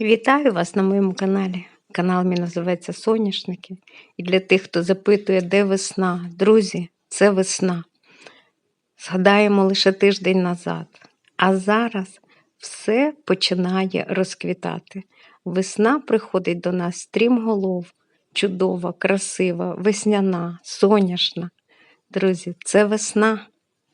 Вітаю вас на моєму каналі. Канал мій називається Соняшники. І для тих, хто запитує, де весна, друзі, це весна. Згадаємо лише тиждень назад. А зараз все починає розквітати. Весна приходить до нас стрімголов, чудова, красива, весняна, соняшна. Друзі, це весна.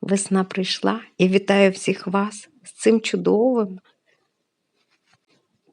Весна прийшла і вітаю всіх вас з цим чудовим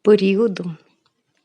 періоду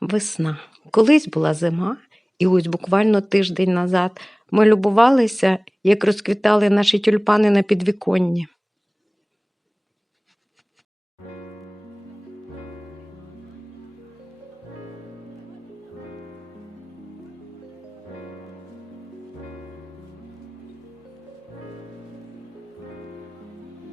весна. Колись була зима, і ось буквально тиждень назад ми любувалися, як розквітали наші тюльпани на підвіконні.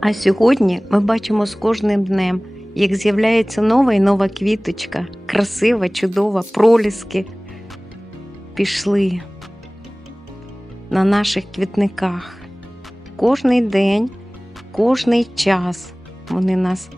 А сьогодні ми бачимо з кожним днем, як з'являється нова і нова квіточка, красива, чудова, проліски пішли на наших квітниках. Кожний день, кожний час вони нас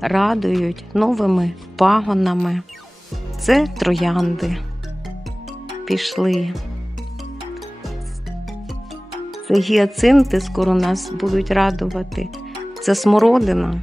радують новими пагонами. Це троянди пішли. Це гіацинти скоро нас будуть радувати. Це смородина.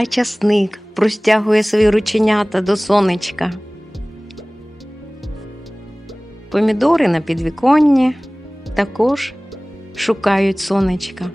А часник простягує свої рученята до сонечка. Помідори на підвіконні також шукають сонечка.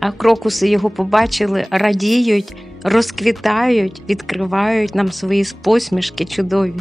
А крокуси його побачили, радіють, розквітають, відкривають нам свої посмішки чудові.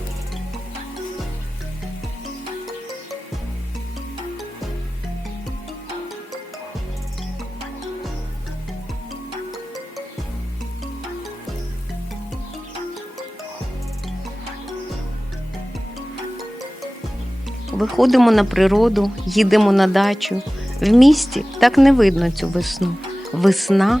Виходимо на природу, їдемо на дачу. В місті так не видно цю весну. Весна,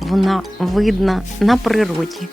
вона видна на природі.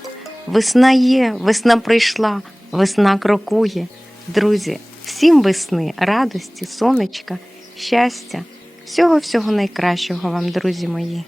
Весна є, весна прийшла, весна крокує. Друзі, всім весни, радості, сонечка, щастя, всього-всього найкращого вам, друзі мої.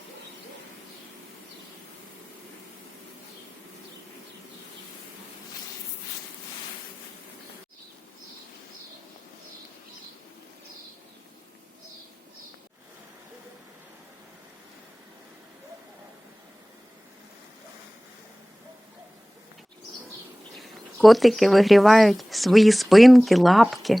Котики вигрівають свої спинки, лапки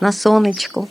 на сонечку.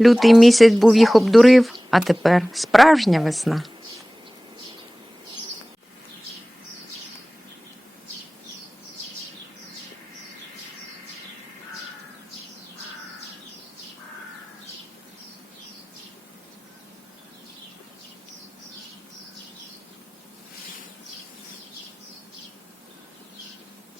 Лютий місяць був їх обдурив, а тепер справжня весна.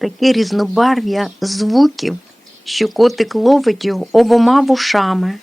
Таке різнобарв'я звуків що котик ловить його обома вушами,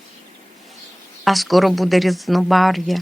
а скоро буде різнобарв'я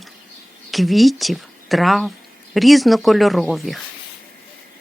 квітів, трав, різнокольорових.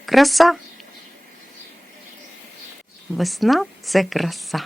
Краса. Весна це краса.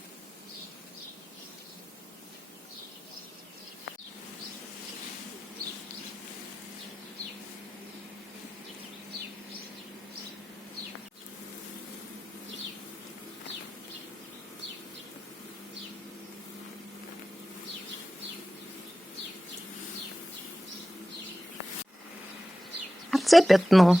А це пятно.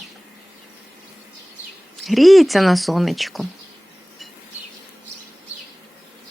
Гріється на сонечку.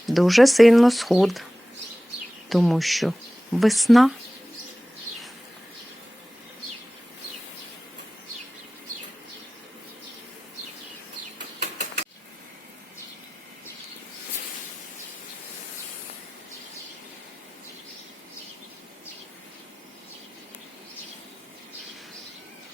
Дуже сильно схуд, тому що весна.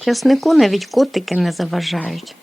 Часнику навіть котики не заважають.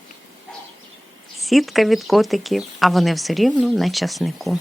Сітка від котиків, а вони все рівно на часнику.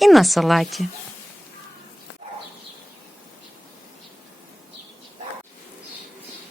І на салаті.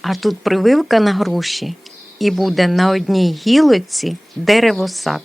А тут прививка на груші, і буде на одній гілоці деревосад.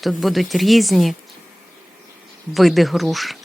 Тут будуть різні види груш.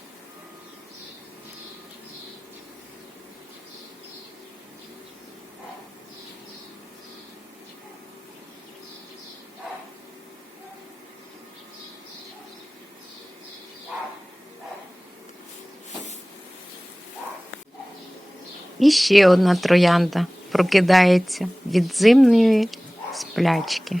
І ще одна троянда прокидається від зимної сплячки.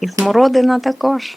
І смородина також.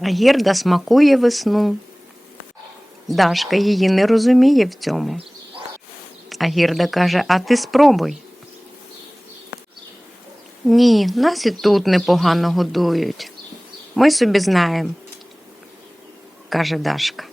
А гірда смакує весну. Дашка її не розуміє в цьому. А гірда каже: А ти спробуй. Ні, нас і тут непогано годують. Ми собі знаємо, каже Дашка.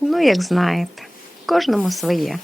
Ну, як знаєте, кожному своє.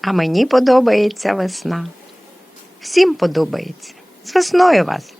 А мені подобається весна. Всім подобається. З весною вас!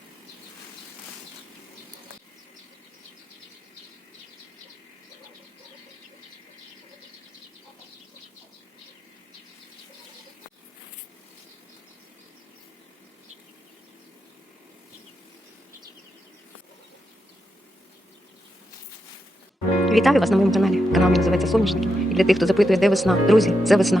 Вітаю вас на моєму каналі. Канал мій називається Соняшники. І для тих, хто запитує, де весна. Друзі, це весна.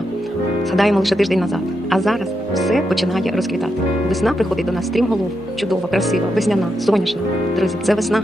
Згадаємо лише тиждень назад. А зараз все починає розквітати. Весна приходить до нас стрімголов, чудова, красива, весняна, соняшна. Друзі, це весна.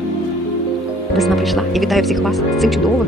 Весна прийшла. І вітаю всіх вас з цим чудовим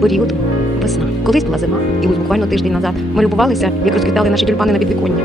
періодом. Весна. Колись була зима, і ось буквально тиждень назад ми любувалися, як розквітали наші тюльпани на підвіконні.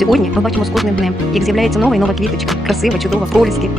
Сьогодні ми бачимо з кожним днем, як з'являється нова і нова квіточка, красива, чудова, проліски.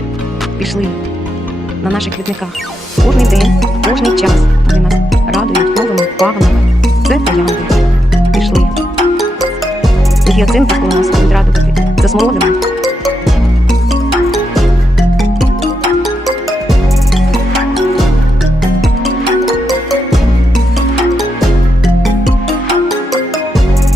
Пішли на наших квітниках. Кожний день, кожний час вони нас радують новими пагонами. Це троянди. Пішли. Гіацинти коло нас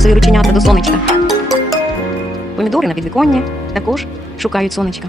свої рученята до сонечка. Помідори на підвіконні також шукають сонечка.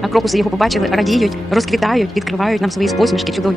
А крокуси його побачили, радіють, розквітають, відкривають нам свої посмішки чудові.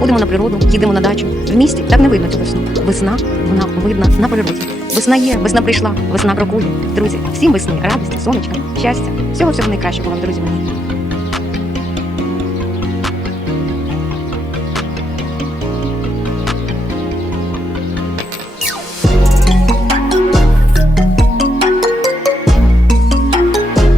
виходимо на природу, їдемо на дачу. В місті так не видно цю весну. Весна, вона видна на природі. Весна є, весна прийшла, весна крокує. Друзі, всім весни, радості, сонечка, щастя. Всього всього найкращого вам, друзі мої.